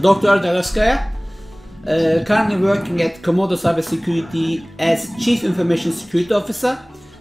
Dr. Erdal Ozkaya, uh, currently working at Comodo Cybersecurity as Chief Information Security Officer.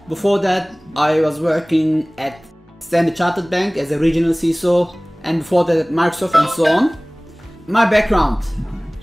Before that, I was working at Standard Chartered Bank as a regional CISO, and before that at Microsoft and so on. My background.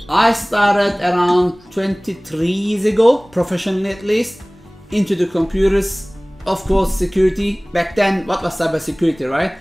I started around 23 years ago, professionally at least, into the computers, of course security. Back then, what was cybersecurity, right?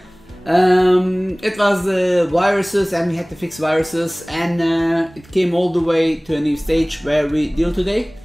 Um, it was uh, viruses and we had to fix viruses and uh, it came all the way to a new stage where we deal today.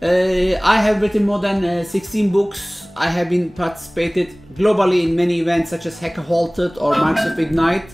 Uh, I have written more than uh, 16 books. I have been participated globally in many events such as Hacker Halted or Microsoft Ignite.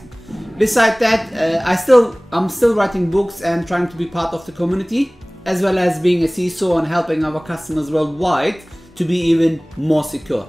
Besides that, uh, I still I'm still writing books and trying to be part of the community, as well as being a CISO and helping our customers worldwide to be even more secure.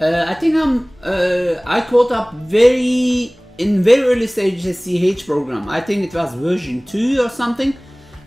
Uh, I think I'm. Uh, I caught up very in very early stages of CEH program. I think it was version two or something.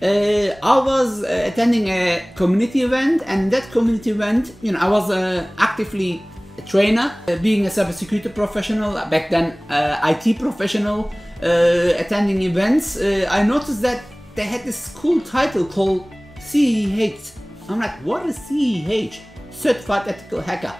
Uh, I was uh, attending a community event, and that community event, you know, I was uh, actively a trainer, uh, being a cybersecurity professional back then, IT professional, attending events. I noticed that they had this cool title called CEH. I'm like, what is CEH? Certified Ethical Hacker.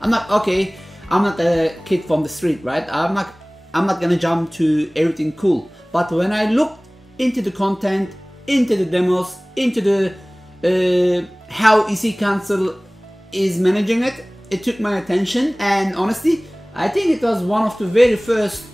I'm not okay. I'm not a kid from the street, right? I'm not. I'm not gonna jump to everything cool. But when I looked into the content, into the demos, into the uh, how EC Council is managing it, it took my attention. And honestly, I think it was one of the very first,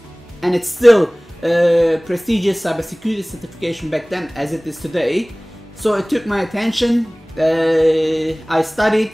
and it's still uh, prestigious cybersecurity certification back then as it is today. So it took my attention. Uh, I studied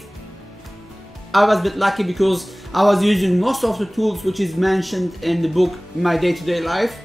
I was a bit lucky because I was using most of the tools which is mentioned in the book My Day-to-Day Life.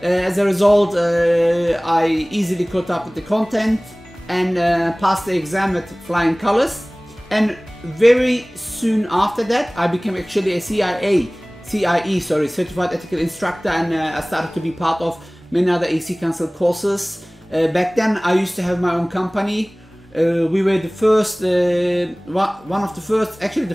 Uh, as a result, uh, I easily caught up with the content and uh, passed the exam with flying colors. And very soon after that, I became actually a CIA, CIE, sorry, Certified Ethical Instructor, and uh, I started to be part of many other EC Council courses. Uh, back then, I used to have my own company uh, we were the first, uh, one of the first, actually the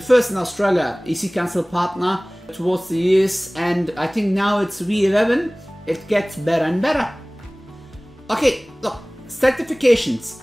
first in Australia, EC Council partner towards the years, and I think now it's V11. It gets better and better. Okay, look, certifications.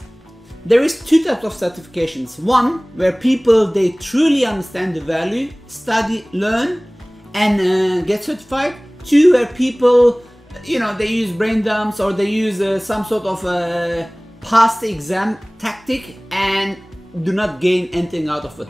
There is two types of certifications. One where people they truly understand the value, study, learn, and uh, get certified. Two where people, you know, they use brain dumps or they use uh, some sort of uh, pass the exam tactic and do not gain anything out of it.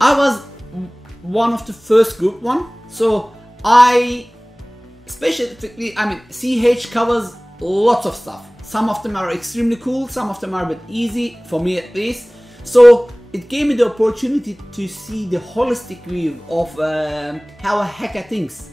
I was one of the first group one, so I specifically, I mean, CEH covers lots of stuff. Some of them are extremely cool, some of them are a bit easy, for me at least. So it gave me the opportunity to see the holistic view of um, how a hacker thinks.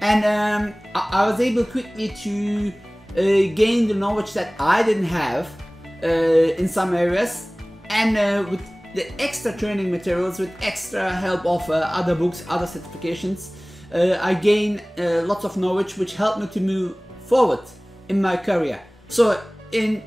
And um, I, I was able quickly to gain the knowledge that I didn't have uh, in some areas and uh, with the extra training materials with extra help of uh, other books other certifications I gain lots of knowledge which helped me to move forward in my career. So in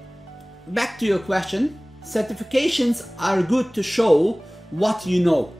back to your question certifications are good to show what you know.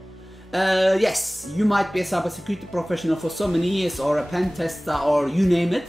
Uh, yes, you might be a cybersecurity professional for so many years or a pen tester or you name it,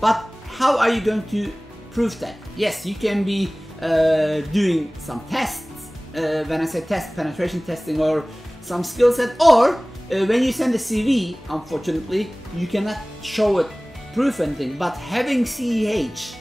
but how are you going to prove that? Yes, you can be uh, doing some tests, uh, when I say test, penetration testing or some skill set, or uh, when you send a CV, unfortunately, you cannot show it proof anything, but having CEH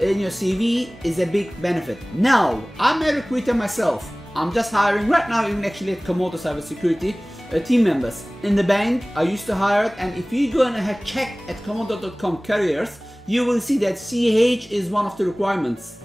in your CV is a big benefit. Now, I'm a recruiter myself. I'm just hiring right now, even actually at Comodo Cybersecurity, uh, team members. In the bank, I used to hire it, and if you go and check at comodo.com careers, you will see that CEH is one of the requirements.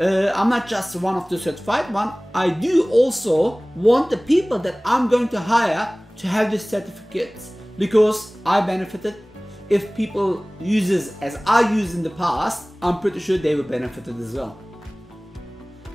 Uh, I'm not just one of the certified one. I do also want the people that I'm going to hire to have this certificates because I benefited. If people uses as I used in the past, I'm pretty sure they will benefited as well.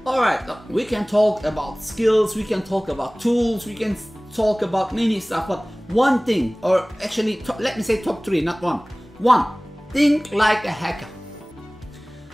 Alright, we can talk about skills, we can talk about tools, we can talk about many stuff, but one thing, or actually, let me say top three, not one. One, think like a hacker.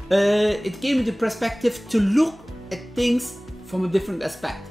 Uh, it gave me the perspective to look at things from a different aspect.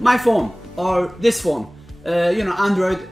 My phone or this phone, uh, you know, Android,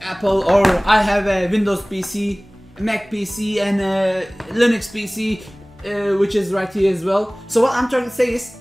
Apple, or I have a Windows PC. Mac PC and uh, Linux PC, uh, which is right here as well. So what I'm trying to say is,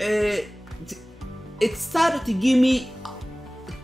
uh, it started to give me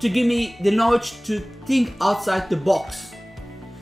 to give me the knowledge to think outside the box.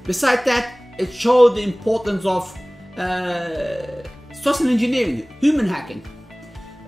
Besides that, it showed the importance of uh, social engineering, human hacking,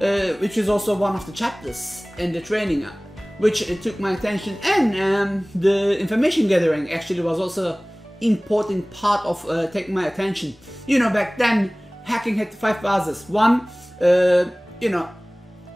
uh, which is also one of the chapters in the training, uh, which took my attention. And um, the information gathering actually was also important part of uh, taking my attention. You know, back then, hacking had five phases. One, uh, you know,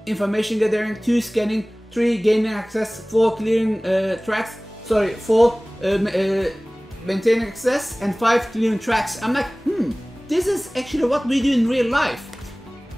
information gathering, two, scanning, three, gaining access, four, clearing uh, tracks, sorry, four, um, maintaining access, and five, clearing tracks. I'm like, hmm, this is actually what we do in real life.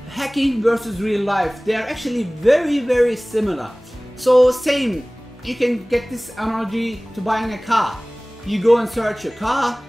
Hacking versus real life, they are actually very, very similar. So same, you can get this analogy to buying a car. You go and search your car,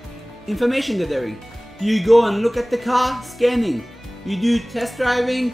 information gathering. You go and look at the car, scanning. You do test driving,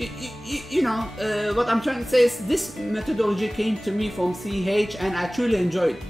you, you, know, uh, what I'm trying to say is this methodology came to me from CEH and I truly enjoy it.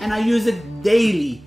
And I use it daily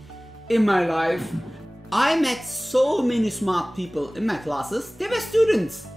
in my life. I met so many smart people in my classes. They were students.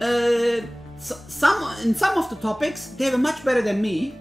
Uh, so, some in some of the topics they were much better than me.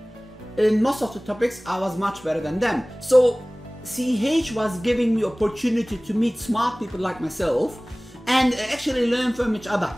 In most of the topics I was much better than them. So CEH was giving me opportunity to meet smart people like myself and actually learn from each other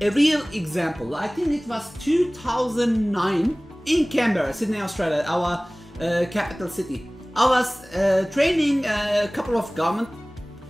a real example. I think it was 2009 in Canberra, Sydney, Australia, our uh, capital city. I was uh, training a couple of government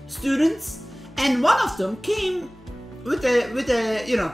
students, and one of them came with a with a you know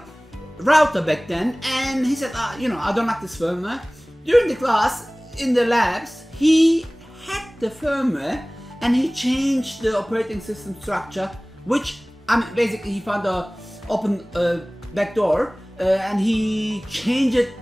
router back then, and he said, uh, you know, I don't like this firmware. During the class in the labs, he hacked the firmware and he changed the operating system structure, which I mean, basically he found a open uh, back door uh, and he changed it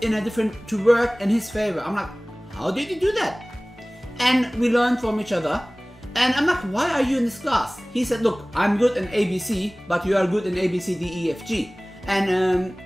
in a different to work in his favor. I'm like, how did you do that? And we learned from each other. And I'm like, why are you in this class? He said, look, I'm good in ABC, but you are good in A, B, C, D, E, F, G. And um,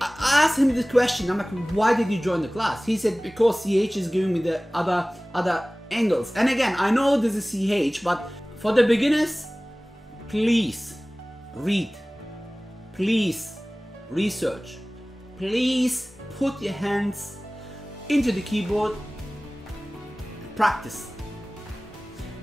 I asked him this question. I'm like, why did you join the class? He said, because CEH is giving me the other other angles. And again, I know this is CEH, but for the beginners, please read please research. Please put your hands into the keyboard, practice.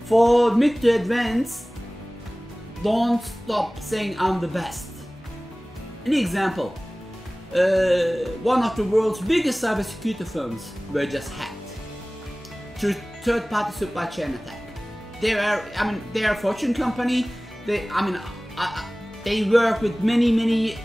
For mid to advance, don't stop saying I'm the best. An example, uh, one of the world's biggest cybersecurity firms were just hacked through third-party supply chain attack. They are, I mean, they are a fortune company. They, I mean, I, they work with many, many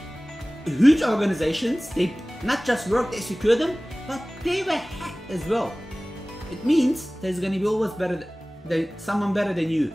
huge organizations. They not just work, they secure them, but they were hacked as well. It means there's gonna be always better than someone better than you.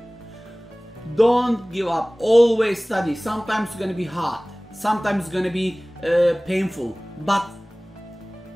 Don't give up. Always study. Sometimes it's gonna be hard. Sometimes it's gonna be uh, painful. But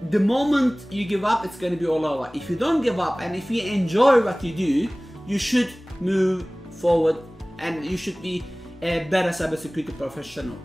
the moment you give up, it's gonna be all over. If you don't give up and if you enjoy what you do, you should move forward and you should be a better cybersecurity professional.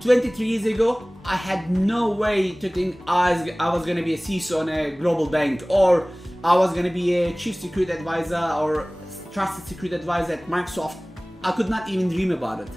23 years ago, I had no way to think I was, I was gonna be a CISO in a global bank or I was gonna be a chief security advisor or trusted security advisor at Microsoft. I could not even dream about it.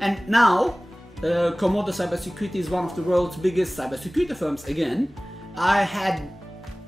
And now, uh, Comodo Cybersecurity is one of the world's biggest cybersecurity firms again. I had,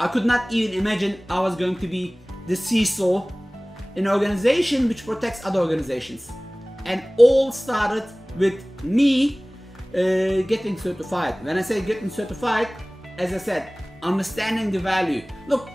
I could not even imagine I was going to be the CISO an organization which protects other organizations and all started with me uh, getting certified. When I say getting certified, as I said, understanding the value. Look,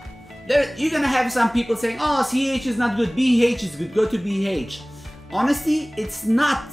there, you're gonna have some people saying, oh, CEH is not good, BH is good, go to BH. Honestly, it's not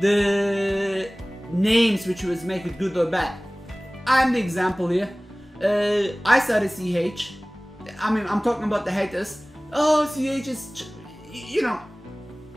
the names which was make it good or bad. I'm the example here. Uh, I started CEH. I mean, I'm talking about the haters. Oh, CEH is, you know,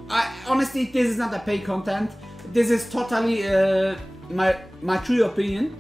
I honestly, this is not a paid content. This is totally uh, my my true opinion.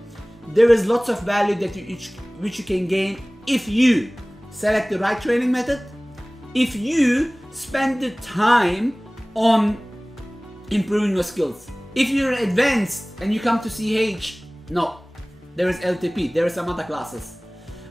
There is lots of value that you which you can gain if you select the right training method. If you spend the time on improving your skills. If you're advanced and you come to CEH, no, there is LTP. There are some other classes.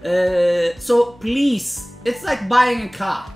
Uh, so please, it's like buying a car.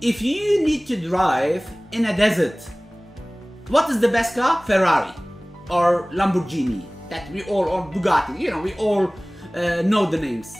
if you need to drive in a desert, what is the best car? Ferrari or Lamborghini that we all or Bugatti. You know, we all uh, know the names.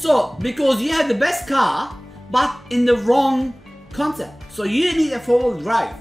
So because you have the best car, but in the wrong concept. So you need a four-wheel drive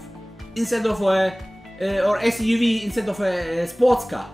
instead of a uh, or SUV instead of a, a sports car.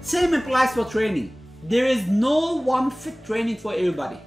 Same applies for training. There is no one fit training for everybody.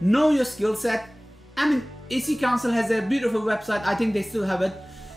Know your skill set. I mean, EC Council has a beautiful website. I think they still have it.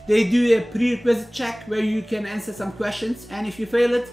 They do a prerequisite check where you can answer some questions, and if you fail it,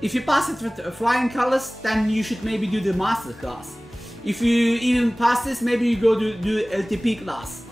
if you pass it with flying colors, then you should maybe do the master class. If you even pass this, maybe you go to do LTP class.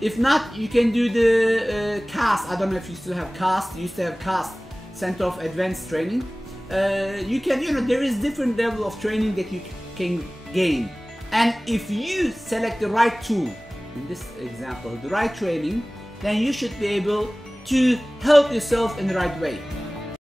If not, you can do the uh, CAST. I don't know if you still have CAST. You used to have CAST, Center of Advanced Training. Uh, you can, you know, there is different level of training that you can gain. And if you select the right tool, in this example, the right training, then you should be able to help yourself in the right way.